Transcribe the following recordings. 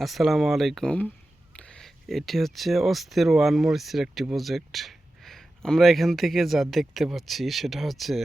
আসসালামু আলাইকুম। এটি হচ্ছে অস্থির ওয়ান মরিচের একটি প্রজেক্ট। আমরা এখান থেকে যা দেখতে পাচ্ছি সেটা হচ্ছে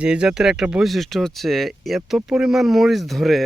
যে জাতের একটা বৈশিষ্ট্য হচ্ছে এত পরিমাণ মরিচ ধরে,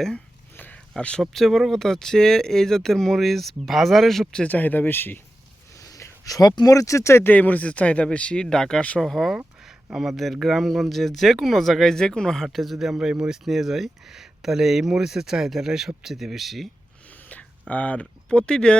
আর সবচেয়ে বড় কথা হচ্ছে এই জাতের মরিচ বাজারে সবচেয়ে চাহিদা বেশি। সব মরিচের চাইতে এই মরিচের চাহিদা বেশি। ঢাকা সহ আমাদের গ্রামগঞ্জে যে কোনো জায়গায়, যে কোনো হাটে যদি আমরা এই মরিচ নিয়ে যাই, তাহলে এই মরিচের চাহিদাটাই সবচেয়ে বেশি। আর প্রতিটা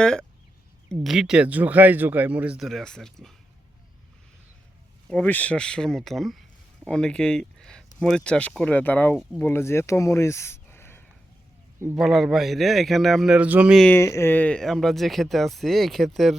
গিটে ঝুঁকাই ঝুঁকাই মরিচ ধরে আছে আর কি। অবিশ্বাস্যর মতন। অনেকেই মরিচ চাষ করে, তারাও বলে যে, এত মরিচ বলার বাইরে, এখানে আপনার জমি আমরা যে খেতে আছি, এই ক্ষেতের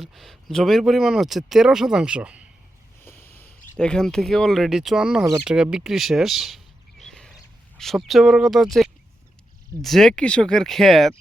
জমির পরিমাণ হচ্ছে তেরো শতাংশ। এখান থেকে অলরেডি চুয়ান্ন হাজার টাকা বিক্রি শেষ। সবচেয়ে বড় কথা হচ্ছে, যে কৃষকের ক্ষেত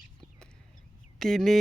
তিনি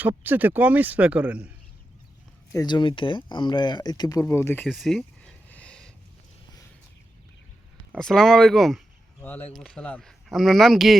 সবচেয়ে কম স্প্রে করেন এই জমিতে আমরা ইতিপূর্বেও দেখেছি। আসসালামু আলাইকুম। ওয়ালাইকুম আসসালাম। আপনার নাম কি?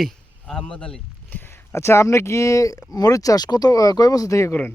আহমদ আলী। আচ্ছা আপনি কি মরিচ চাষ কত কয় বছর থেকে করেন?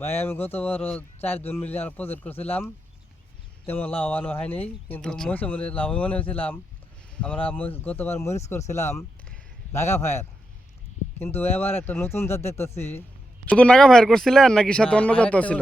ভাই আমি গতবার চারজন মিলে আর প্রজেক্ট করছিলাম। তেমন লাভবান হয়নি কিন্তু আচ্ছা। মৌসুমে লাভবান হয়েছিলাম। আমরা গতবার মরিচ করছিলাম নাগা ফায়ার। কিন্তু এবার একটা নতুন জাত দেখতেছি। শুধু নাগা ফায়ার করছিলেন নাকি সাথে অন্য জাত ছিল?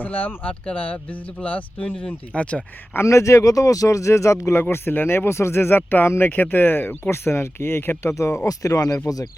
আটকারা বিজলি প্লাস টোয়েন্টি টোয়েন্টি আচ্ছা আপনি যে গত বছর যে জাতগুলা করছিলেন এবছর যে জাতটা আপনি খেতে করছেন আর কি এই ক্ষেতটা তো অস্থির ওয়ানের প্রজেক্ট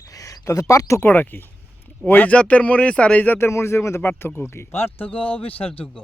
তাতে পার্থক্যটা কি? ওই জাতের মরিচ আর এই জাতের মরিচের মধ্যে পার্থক্য কি? পার্থক্য অবিশ্বাসযোগ্য।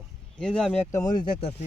এই যে আমি একটা মরিচ দেখতেছি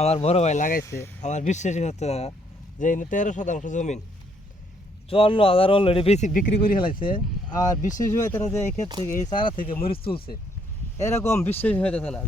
আমার বড় ভাই লাগাইছে আমার বিশ্বাসই হচ্ছে না যে তেরো শতাংশ জমিন চুয়ান্ন হাজার অলরেডি বেশি বিক্রি করে ফেলাইছে। আর বিশ্বাসই হইতে না যে এই ক্ষেত থেকে এই চারা থেকে মরিচ তুলছে। এরকম বিশ্বাসই হইতেছে না।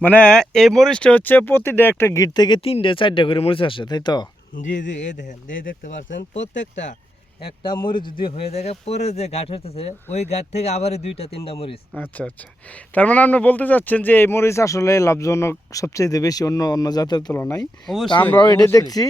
মানে এই মরিচটা হচ্ছে প্রতিটা একটা গিট থেকে তিনটে চারটে করে মরিচ আসে তাই তো? জি জি এই দেখেন এই দেখতে পাচ্ছেন প্রত্যেকটা একটা মরিচ যদি হয়ে থাকে পরে যে গাঠ হইতেছে ওই গাঠ থেকে আবার দুইটা তিনটা মরিচ। আচ্ছা আচ্ছা। তার মানে আপনি বলতে চাচ্ছেন যে এই মরিচ আসলে লাভজনক সবচেয়ে বেশি অন্য অন্য জাতের তুলনায়? আমরাও এটা দেখছি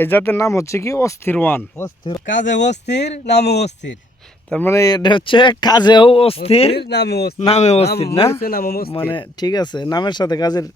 এই জাতের নাম হচ্ছে কি অস্থির ওয়ান। অস্থির কাজে অস্থির নামে অস্থির। তার মানে এটা হচ্ছে কাজেও অস্থির নামে অস্থির না? মানে ঠিক আছে নামের সাথে কাজের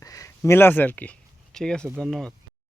মিল আছে আর কি। ঠিক আছে ধন্যবাদ।